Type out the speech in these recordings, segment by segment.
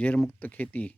ઝેરમુક્ત ખેતી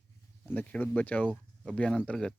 અને ખેડૂત બચાવો અભિયાન અંતર્ગત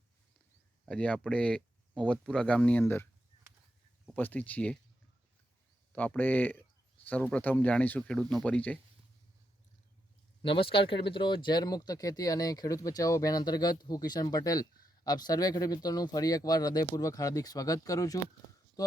આજે આપણે મોવતપુરા ગામની અંદર ઉપસ્થિત છીએ. તો આપણે સર્વપ્રથમ જાણીશું ખેડૂતનો પરિચય. નમસ્કાર ખેડૂત મિત્રો, ઝેરમુક્ત ખેતી અને ખેડૂત બચાવો અભિયાન અંતર્ગત હું કિશન પટેલ. આપ સર્વે ખેડૂત મિત્રોનું ફરી એકવાર હૃદયપૂર્વક હાર્દિક સ્વાગત કરું છું. તો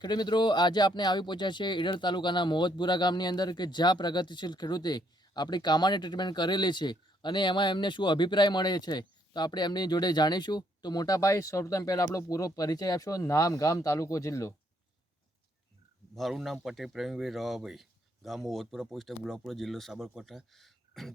ખેડૂત મિત્રો, આજે આપણે આવી પહોંચ્યા છે ઈડર તાલુકાના મોહતપુરા ગામની અંદર કે જ્યાં પ્રગતિશીલ ખેડૂતે આપણી કામાની ટ્રીટમેન્ટ કરેલી છે. અને એમાં એમને શું અભિપ્રાય મળે છે તો આપણે એમની જોડે જાણીશું. તો મોટાભાઈ સૌપ્રથમ પહેલાં આપણો પૂરો પરિચય આપશો. નામ ગામ તાલુકો જિલ્લો. મારું નામ પટેલ પ્રેમીભાઈ રવાભાઈ. ગામ ઓતપુરા પોસ્ટ ગુલાબપુરા જિલ્લો સાબરકાંઠા.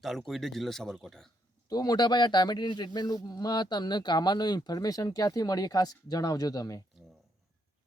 તાલુકો ઈડે જિલ્લો સાબરકાંઠા. તો મોટાભાઈ આ ટામેટીની ટ્રીટમેન્ટમાં તમને કામાનું ઇન્ફોર્મેશન ક્યાંથી મળી ખાસ જણાવજો તમે.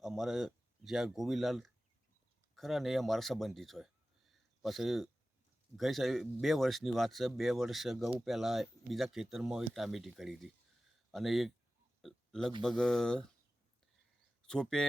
અમારે જ્યાં ગોવિલાલ ખરા ને એ અમારા સંબંધિત હોય. પછી ગઈ સાહેબ બે વર્ષની વાત છે. બે વર્ષ અગાઉ પહેલાં બીજા ખેતરમાં એક ટામેટી કરી હતી. અને એ લગભગ, સોપે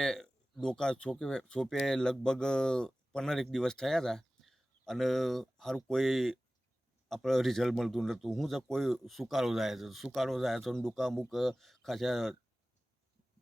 ડોકા છોકે સોપે લગભગ પંદર એક દિવસ થયા હતા. અને સારું કોઈ આપણે રિઝલ્ટ મળતું નહોતું હું તો કોઈ સુકારો જાય છે. સુકારો જાય તો ડુકા અમુક ખાસા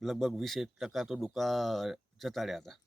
લગભગ વીસ એક ટકા તો ડુકા જતા રહ્યા હતા.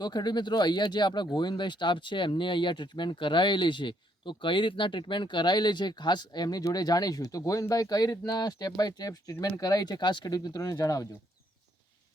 તો ખેડૂત મિત્રો, અહીંયા જે આપણા ગોવિંદભાઈ સ્ટાફ છે, એમને અહીંયા ટ્રીટમેન્ટ કરાવેલી છે. તો કઈ રીતના ટ્રીટમેન્ટ કરાવેલી છે, ખાસ એમની જોડે જાણીશું. તો ગોવિંદભાઈ, કઈ રીતના સ્ટેપ બાય સ્ટેપ ટ્રીટમેન્ટ કરાવી છે, ખાસ ખેડૂત મિત્રોને જણાવજો.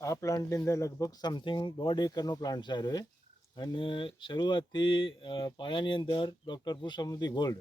આ પ્લાન્ટની અંદર લગભગ સમથિંગ દોઢ એકરનો પ્લાન્ટ છે. રહ્યો અને શરૂઆતથી પાયાની અંદર ડૉક્ટર પુષ્પમૃતિ ગોલ્ડ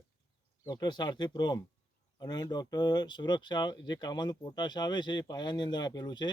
ડૉક્ટર સારથી પ્રોમ અને ડૉક્ટર સુરક્ષા જે કામાનું પોટાશ આવે છે, એ પાયાની અંદર આપેલું છે.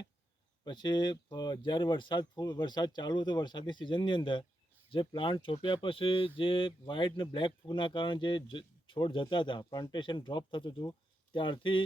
પછી જ્યારે વરસાદ વરસાદ ચાલુ હતો વરસાદની સિઝનની અંદર, જે પ્લાન્ટ છોપ્યા પછી જે વ્હાઇટ ને બ્લેક ફૂગના કારણે જે છોડ જતા હતા, પ્લાન્ટેશન ડ્રોપ થતું હતું, ત્યારથી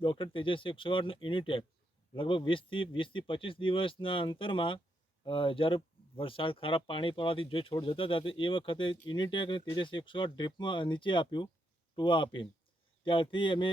ડૉક્ટર તેજસ એકસો આઠ યુનિટેક લગભગ વીસથી વીસથી પચીસ દિવસના અંતરમાં જ્યારે વરસાદ ખરાબ પાણી પડવાથી જે છોડ જતા હતા એ વખતે યુનિટેક અને તેજસ એકસો ડ્રીપમાં નીચે આપ્યું, ટુવા આપીને. ત્યારથી અમે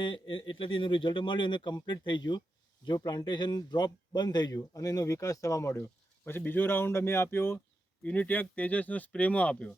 એટલેથી એનું રિઝલ્ટ મળ્યું અને કમ્પ્લીટ થઈ ગયું. જો પ્લાન્ટેશન ડ્રોપ બંધ થઈ ગયું અને એનો વિકાસ થવા માંડ્યો. પછી બીજો રાઉન્ડ અમે આપ્યો યુનિટેક તેજસનો સ્પ્રેમાં આપ્યો.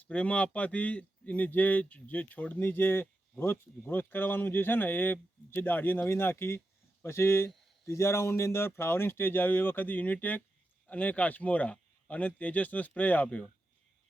સ્પ્રેમાં આપવાથી એની જે જે છોડની જે ગ્રોથ ગ્રોથ કરવાનું જે છે ને, એ જે ડાળીઓ નવી નાખી, પછી ત્રીજા રાઉન્ડની અંદર ફ્લાવરિંગ સ્ટેજ આવ્યું એ વખતે યુનિટેક અને કાશ્મોરા અને તેજસનો સ્પ્રે આપ્યો.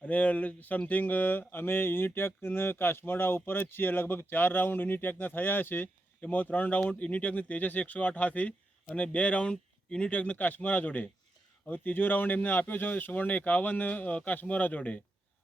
અને સમથિંગ અમે યુનિટેક અને કાશ્મોરા ઉપર જ છીએ. લગભગ ચાર રાઉન્ડ યુનિટેકના થયા છે. એમાં ત્રણ રાઉન્ડ યુનિટેકની તેજસ એકસો આઠ હાથી અને બે રાઉન્ડ યુનિટેકને કાશ્મરા જોડે. હવે ત્રીજો રાઉન્ડ એમને આપ્યો છે સુવર્ણ એકાવન કાશ્મરા જોડે.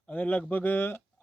અને લગભગ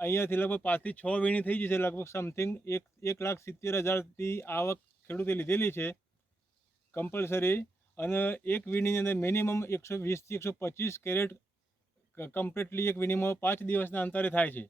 અહીંયાથી લગભગ પાંચથી છ વીણી થઈ જશે લગભગ સમથિંગ એક એક લાખ સિત્તેર હજારથી આવક ખેડૂતે લીધેલી છે. કમ્પલસરી અને એક વીણીની અંદર મિનિમમ એકસો વીસથી એકસો પચીસ કેરેટ કમ્પ્લીટલી એક વીણીમાં પાંચ દિવસના અંતરે થાય છે.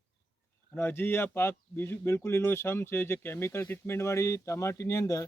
અને હજી આ પાક બીજું બિલકુલ લીલોછમ છે જે કેમિકલ ટ્રીટમેન્ટવાળી ટમાટીની અંદર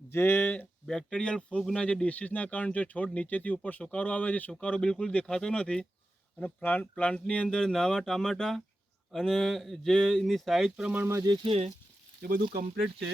જે બેક્ટેરિયલ ફૂગના જે ડિસીઝના કારણે જો છોડ નીચેથી ઉપર સુકારો આવે છે, સુકારો બિલકુલ દેખાતો નથી. અને પ્લાન્ટ પ્લાન્ટની અંદર નવા ટામાટા અને જે એની સાઇઝ પ્રમાણમાં જે છે, એ બધું કમ્પ્લીટ છે.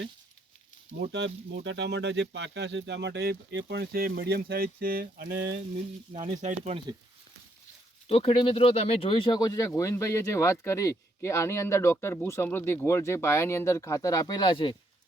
મોટા મોટા ટામાટા જે પાકા છે, ટામાટા એ એ પણ છે મીડિયમ સાઇઝ છે અને નાની સાઇઝ પણ છે. તો ખેડૂત મિત્રો તમે જોઈ શકો છો જે ગોવિંદભાઈએ જે વાત કરી કે આની અંદર ડૉક્ટર ભૂ સમૃદ્ધિ ગોળ જે પાયાની અંદર ખાતર આપેલા છે.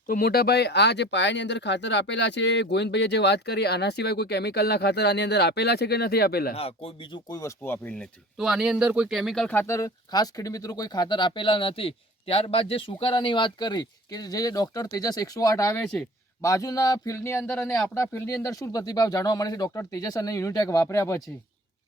તો મોટાભાઈ આ જે પાયાની અંદર ખાતર આપેલા છે ગોવિંદભાઈએ જે વાત કરી આના સિવાય કોઈ કેમિકલના ખાતર આની અંદર આપેલા છે કે નથી આપેલા? કોઈ બીજું કોઈ વસ્તુ આપેલી નથી. તો આની અંદર કોઈ કેમિકલ ખાતર ખાસ ખેડૂત મિત્રો કોઈ ખાતર આપેલા નથી. ત્યારબાદ જે સુકારાની વાત કરી કે જે ડૉક્ટર તેજસ એકસો આઠ આવે છે બાજુના ફિલ્ડની અંદર અને આપણા ફિલ્ડની અંદર શું પ્રતિભાવ જાણવા મળે છે? ડૉક્ટર તેજસ અને યુનિટેક વાપર્યા પછી.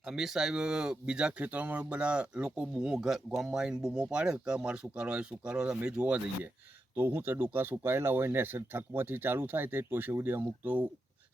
અમે સાહેબ બીજા ખેતરોમાં બધા લોકો બૂમો ગામમાં આવીને બૂમો પાડે કે અમારે સુકારો હોય સુકારો હોય, અમે જોવા જઈએ. તો હું તો ડોકા સુકાયેલા હોય ને થકમાંથી ચાલુ થાય તે ટોશે સુધી અમુક તો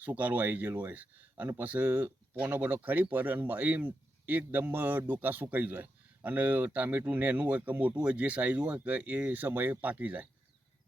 સુકારો આવી ગયેલો હોય. અને પછી પોનો બધો ખરી પર અને એમ એકદમ ડોકા સુકાઈ જાય. અને ટામેટું નેનું હોય કે મોટું હોય જે સાઈઝ હોય કે એ સમયે પાકી જાય.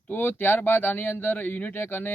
તો ત્યારબાદ આની અંદર યુનિટેક અને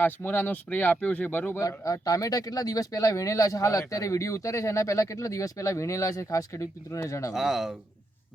કાશ્મોરાનો સ્પ્રે આપ્યો છે બરોબર? આ ટામેટા કેટલા દિવસ પહેલા વીણેલા છે? હાલ અત્યારે વીડિયો ઉતારે છે એના પહેલા કેટલા દિવસ પહેલા વીણેલા છે ખાસ ખેડૂત મિત્રોને જણાવો.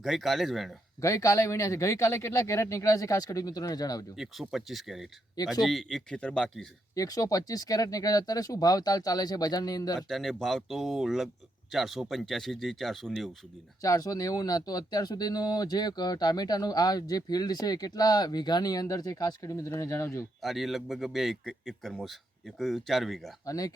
ગઈ કાલે જ વેણ્યો. ગઈકાલે વીણ્યા છે. ગઈકાલે કેટલા કેરેટ નીકળ્યા છે ખાસ ખેડૂત મિત્રોને જણાવજો. એકસો પચીસ કેરેટ. હજી એક ખેતર બાકી છે. એકસો પચીસ કેરેટ નીકળ્યા છે. અત્યારે શું ભાવ તાલ ચાલે છે બજારની અંદર? અત્યારે ભાવ તો લગ ચારસો પંચ્યાસીથી ચારસો નેવું સુધીના. ચારસો નેવુંના. તો અત્યાર સુધીનો જે ટામેટાનો આ જે ફિલ્ડ છે કેટલા વીઘાની અંદર છે ખાસ કરી મિત્રોને જણાવજો. આ એ લગભગ બે એક એકરમાં છે એક ચાર વીઘા. અને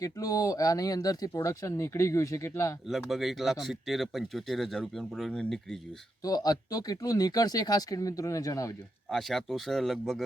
કેટલું આની અંદરથી પ્રોડક્શન નીકળી ગયું છે કેટલા? લગભગ એક લાખ સિત્તેર પંચોતેર હજાર રૂપિયાનું નીકળી ગયું છે. તો અત્તો કેટલું નીકળશે ખાસ કરી મિત્રોને જણાવજો. આશા તો સર લગભગ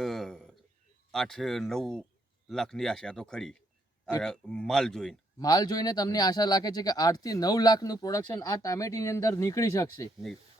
આઠ નવ લાખની આશા તો ખરી. માલ જોઈને. માલ જોઈને તમને આશા લાગે છે કે આઠથી નવ લાખનું પ્રોડક્શન આ ટામેટીની અંદર નીકળી શકશે.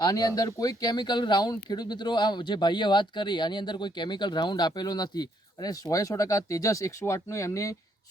આની અંદર કોઈ કેમિકલ રાઉન્ડ ખેડૂત મિત્રો આ જે ભાઈએ વાત કરી આની અંદર કોઈ કેમિકલ રાઉન્ડ આપેલો નથી. અને સો સો ટકા તેજસ એકસો આઠનું એમને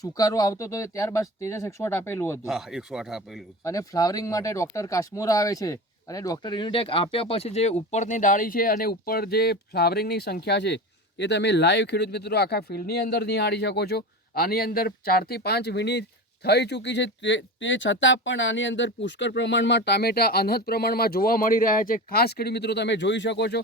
સુકારો આવતો હતો ત્યારબાદ તેજસ એકસો આઠ આપેલું હતું. એકસો આઠ આપેલું અને ફ્લાવરિંગ માટે ડોક્ટર કાશ્મોરા આવે છે. અને ડોક્ટર યુનિટેક આપ્યા પછી જે ઉપરની ડાળી છે અને ઉપર જે ફ્લાવરિંગની સંખ્યા છે એ તમે લાઈવ ખેડૂત મિત્રો આખા ફિલ્ડની અંદર નિહાળી શકો છો. આની અંદર ચારથી પાંચ વીણી થઈ ચૂકી છે. તે તે છતાં પણ આની અંદર પુષ્કળ પ્રમાણમાં ટામેટા અનહદ પ્રમાણમાં જોવા મળી રહ્યા છે. ખાસ ખેડૂત મિત્રો તમે જોઈ શકો છો.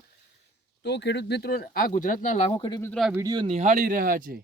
તો ખેડૂત મિત્રો, આ ગુજરાતના લાખો ખેડૂત મિત્રો આ વીડિયો નિહાળી રહ્યા છે.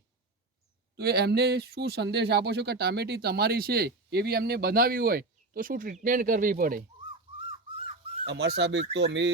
તો એમને શું સંદેશ આપો છો કે ટામેટી તમારી છે એવી એમને બનાવી હોય તો શું ટ્રીટમેન્ટ કરવી પડે? અમારા સાહેબ, એક તો અમે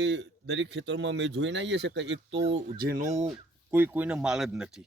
દરેક ખેતરમાં અમે જોઈને આવીએ છીએ કે એક તો જેનું કોઈ કોઈને માલ જ નથી.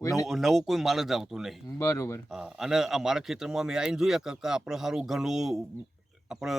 નવો કોઈ માલ જ આવતો નહીં. બરોબર. હા અને અમારા ખેતરમાં અમે આવીને જોયા કાકા આપણે સારું ઘણું આપણે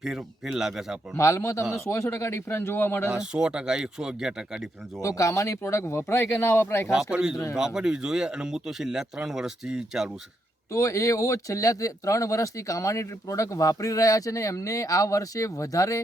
ફેર ફેર લાગે છે આપણને. માલમાં તમને સો સો ટકા ડિફરન્સ જોવા મળે છે? સો ટકા એકસો અગિયાર ટકા ડિફરન્સ જોવા તો કામાની પ્રોડક્ટ વપરાય કે ના વપરાય વાપરવી વાપરવી જોઈએ અને હું તો છેલ્લા ત્રણ વર્ષથી ચાલુ છે. તો એ ઓ છેલ્લા ત્રણ વર્ષથી કામાની પ્રોડક્ટ વાપરી રહ્યા છે ને એમને આ વર્ષે વધારે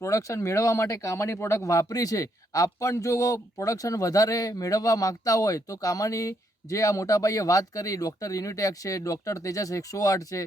પ્રોડક્શન મેળવવા માટે કામાની પ્રોડક્ટ વાપરી છે, આપ પણ જો પ્રોડક્શન વધારે મેળવવા માંગતા હોય તો કામાની જે આ મોટાભાઈએ વાત કરી ડૉક્ટર યુનિટેક છે ડૉક્ટર તેજસ એકસો આઠ છે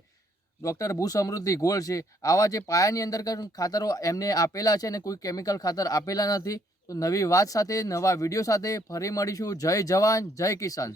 ડૉક્ટર ભૂ સમૃદ્ધિ ગોળ છે, આવા જે પાયાની અંદર ખાતરો એમને આપેલા છે અને કોઈ કેમિકલ ખાતર આપેલા નથી, તો નવી વાત સાથે, નવા વીડિયો સાથે ફરી મળીશું. જય જવાન, જય કિસાન.